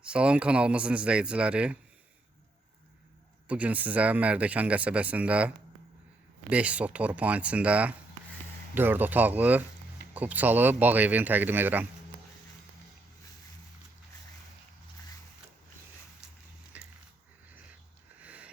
Salam kanalımızın izləyiciləri. Bugün sizə Mərdəkan qəsəbəsində 5 sot torpağın içində 4 otaqlı kubçalı bağ evini təqdim edirəm.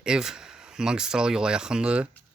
Ev magistral yola yaxındır.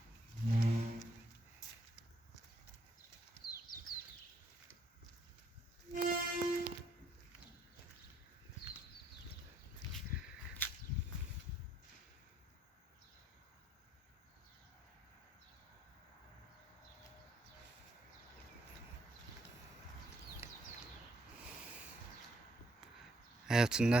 Həyətində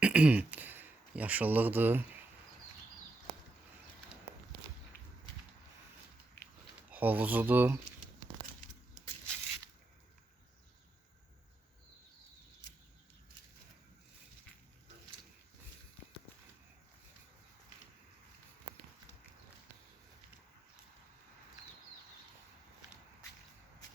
yaşıllıqdır. Hovuzudur.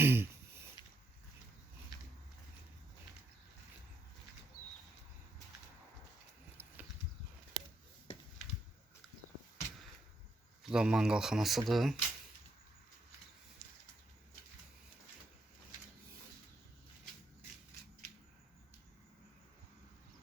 Bu da mangalxanasıdır.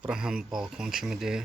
Bura həm balkon kimidir,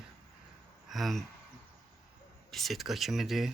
həm bisetka kimidir.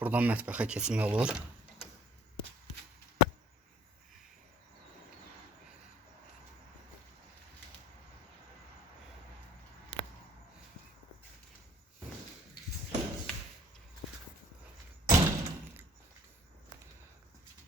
Buradan mətbəxə keçmək olur.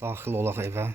Daxil olaq evə.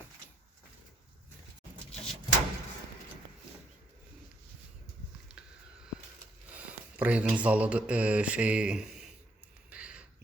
Bura evin zalıdır, e, şey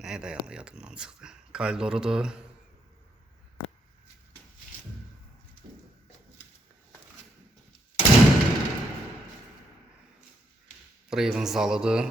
Neye dayalı yadımdan çıktı. Koridorudur. Bura evin zalıdır.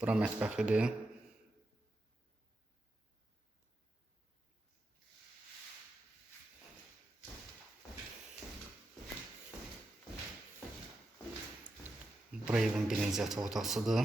Bura mətbəxidir. Bura evin birinci yataq otaqsıdır.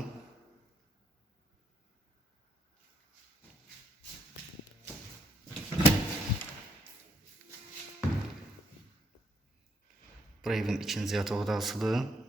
Bura evin ikinci yataq otaqsıdır.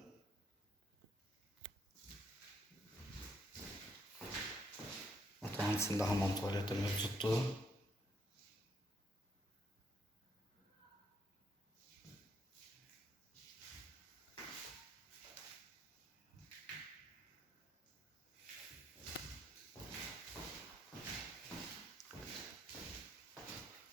Otağın içində hamam tualeti mövcuddur.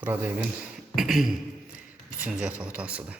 Burada evin üçüncü yataq otağısıdır.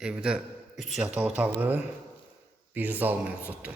Evdə 3 yataq otağı, bir zal mövcuddur.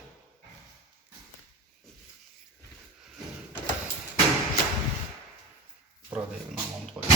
Burada evin tuvaleti.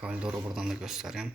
Koridoru buradan da göstereyim.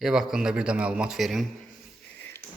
Ev hakkında bir də məlumat verim.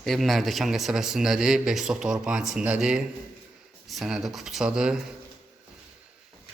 Ev Mərdəkan qəsəbəsindədir, 5 sot torpağın içindədir. Sənədə kupçadır.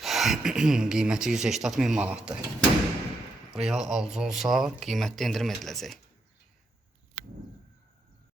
Qiyməti 180 min manatdır. Real alıcı olsa qiymətdə endirim ediləcək.